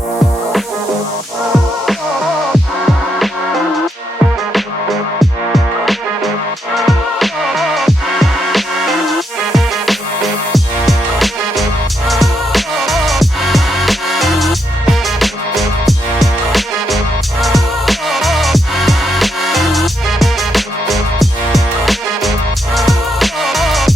you.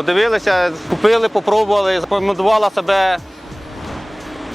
Подивилися, купили, попробували, запомодувала себе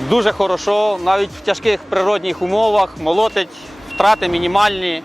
дуже хорошо, навіть в тяжких природних умовах, молотить, втрати мінімальні,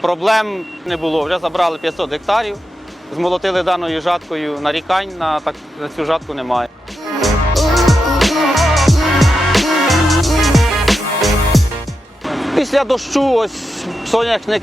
проблем не було. Вже забрали 500 гектарів, змолотили даною жаткою, нарікань на, так, на цю жатку немає. Після дощу ось соняшник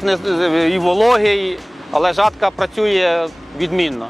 і вологий, але жатка працює відмінно.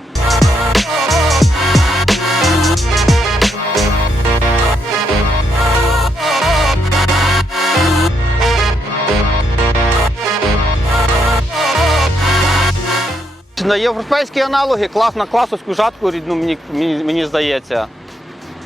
На європейські аналоги класна класовську жатку рідну, мені, мені здається.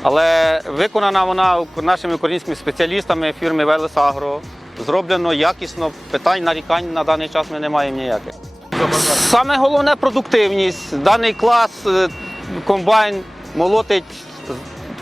Але виконана вона нашими українськими спеціалістами фірми Велес Агро. Зроблено якісно, питань нарікань на даний час ми не маємо ніяких. Саме головне продуктивність. Даний клас е, комбайн молотить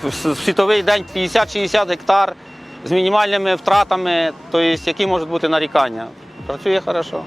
в світовий день 50-60 гектар з мінімальними втратами, тобто які можуть бути нарікання. Працює хорошо.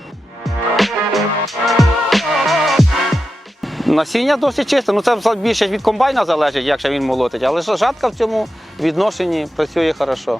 Насіння досить чисте. Ну це більше від комбайна залежить, якщо він молотить, але жатка в цьому відношенні працює хорошо.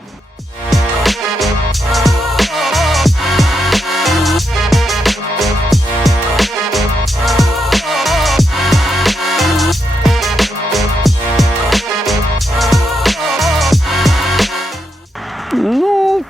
Ну,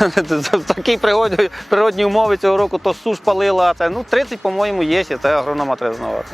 в такій пригоді, природні умови цього року то суш палила, це ну 30, по-моєму, є, це агронома треба знавати.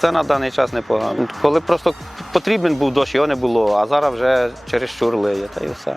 Це на даний час непогано. Коли просто потрібен був дощ, його не було, а зараз вже через щур лиє, та і все.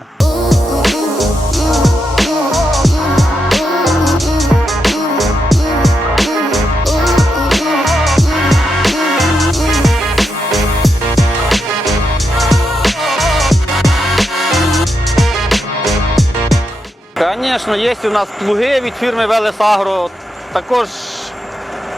Звісно, є у нас плуги від фірми Велес Агро. Також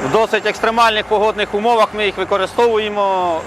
в досить екстремальних погодних умовах ми їх використовуємо.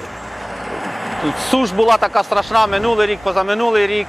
Тут суш була така страшна минулий рік, позаминулий рік.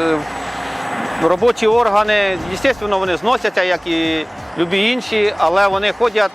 Е, Робочі органи, звісно, вони зносяться, як і любі інші, але вони ходять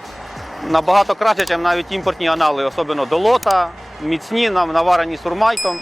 набагато краще, ніж навіть імпортні аналоги, особливо долота, міцні, наварені сурмайтом.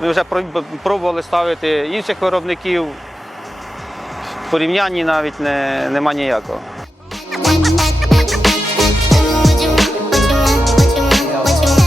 Ми вже пробували ставити інших виробників порівнянні навіть не, нема ніякого. What you want, what you want, what you want.